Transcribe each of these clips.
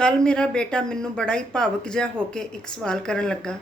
ਕੱਲ ਮੇਰਾ ਬੇਟਾ ਮੈਨੂੰ ਬੜਾ ਹੀ ਭਾਵਕ ਜਿਹਾ ਹੋ ਕੇ ਇੱਕ ਸਵਾਲ ਕਰਨ ਲੱਗਾ।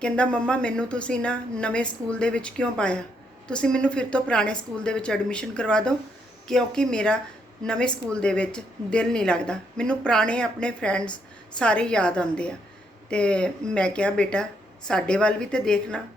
ਕਹਿੰਦਾ, ਮੰਮਾ, ਮੈਨੂੰ ਤੁਸੀਂ ਨਾ ਨਵੇਂ ਸਕੂਲ ਦੇ ਵਿੱਚ ਕਿਉਂ ਪਾਇਆ? ਤੁਸੀਂ ਮੈਨੂੰ ਫਿਰ ਤੋਂ ਪੁਰਾਣੇ ਸਕੂਲ ਦੇ ਵਿੱਚ ਐਡਮਿਸ਼ਨ ਕਰਵਾ ਦਿਓ, ਕਿਉਂਕਿ ਮੇਰਾ ਨਵੇਂ ਸਕੂਲ ਦੇ ਵਿੱਚ ਦਿਲ ਨਹੀਂ ਲੱਗਦਾ। ਮੈਨੂੰ ਪੁਰਾਣੇ ਆਪਣੇ ਫਰੈਂਡਸ ਸਾਰੇ ਯਾਦ ਆਉਂਦੇ ਆ। ਤੇ ਮੈਂ ਕਿਹਾ, ਬੇਟਾ, ਸਾਡੇ ਵੱਲ ਵੀ ਤੇ ਦੇਖਣਾ।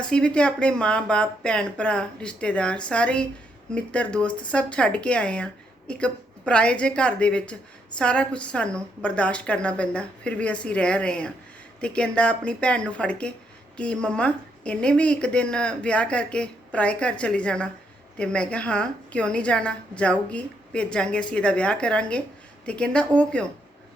ਅਸੀਂ ਵੀ ਤੇ ਆਪਣੇ ਮਾਂ-ਬਾਪ ਭੈਣ ਭਰਾ, ਰਿਸ਼ਤੇਦਾਰ, ਸਾਰੇ ਮਿੱਤਰ, ਦੋਸਤ ਸਭ ਛੱਡ ਕੇ ਆਏ ਆ। ਇੱਕ ਪਰਾਏ ਜੇ ਘਰ ਦੇ ਵਿੱਚ ਸਾਰਾ ਕੁਝ ਸਾਨੂੰ ਬਰਦਾਸ਼ਤ ਕਰਨਾ ਪੈਂਦਾ, ਫਿਰ ਵੀ ਅਸੀਂ ਰਹਿ ਰਹੇ ਹਾਂ। ਤੇ ਕਹਿੰਦਾ ਆਪਣੀ ਭੈਣ ਨੂੰ ਫੜ ਕੇ ਕਿ ਮੰਮਾ, ਇਹਨੇ ਵੀ ਇੱਕ ਦਿਨ ਵਿਆਹ ਕਰਕੇ ਪਰਾਏ ਘਰ ਚਲੀ ਜਾਣਾ। ਤੇ ਮੈਂ ਕਿਹਾ, ਹਾਂ, ਕਿਉਂ ਨਹੀਂ ਜਾਣਾ? ਜਾਊਗੀ, ਭੇਜਾਂਗੇ ਅਸੀਂ ਇਹਦਾ ਵਿਆਹ ਕਰਾਂਗੇ। ਤੇ ਕਹਿੰਦਾ, ਉਹ ਕਿਉਂ?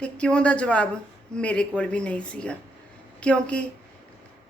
ਤੇ ਕਿਉਂ ਦਾ ਜਵਾਬ ਮੇਰੇ ਕੋਲ ਵੀ ਨਹੀਂ ਸੀਗਾ। ਕਿਉਂਕਿ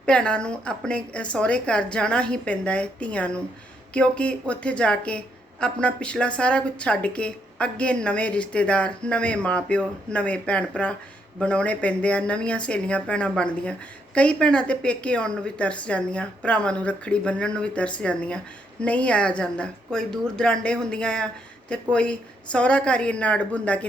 ਭੈਣਾਂ ਨੂੰ ਆਪਣੇ ਸਹੁਰੇ ਘਰ ਜਾਣਾ ਹੀ ਪੈਂਦਾ ਹੈ ਧੀਆਂ ਨੂੰ। ਕਿਉਂਕਿ ਉੱਥੇ ਜਾ ਕੇ ਆਪਣਾ ਪਿਛਲਾ ਸਾਰਾ ਕੁਝ ਛੱਡ ਕੇ ਅੱਗੇ ਨਵੇਂ ਰਿਸ਼ਤੇਦਾਰ, ਨਵੇਂ ਮਾਪਿਓ, ਨਵੇਂ ਭੈਣ ਭਰਾ ਬਣਾਉਣੇ ਪੈਂਦੇ ਆ, ਨਵੀਆਂ ਸਹੇਲੀਆਂ ਭੈਣਾਂ ਬਣਦੀਆਂ। ਕਈ ਭੈਣਾਂ ਤੇ ਪੇਕੇ ਆਉਣ ਨੂੰ ਵੀ ਤਰਸ ਜਾਂਦੀਆਂ, ਭਰਾਵਾਂ ਨੂੰ ਰੱਖੜੀ ਬੰਨਣ ਨੂੰ ਵੀ ਤਰਸ ਜਾਂਦੀਆਂ, ਨਹੀਂ ਆਇਆ ਜਾਂਦਾ। ਕੋਈ ਦੂਰ ਦਰਾਂਡੇ ਹੁੰਦੀਆਂ ਆ ਤੇ ਕੋਈ ਸਹੁਰਾਕਾਰੀ ਇੰਨਾ ਅੜਬ ਹੁੰਦਾ ਕਿ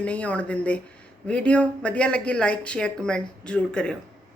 ਨਹੀਂ ਆਉਣ ਦਿੰਦੇ। ਵੀਡੀਓ ਵਧੀਆ ਲੱਗੀ ਲਾਈਕ ਸ਼ੇਅਰ ਕਮੈਂਟ ਜ਼ਰੂਰ ਕਰਿਓ।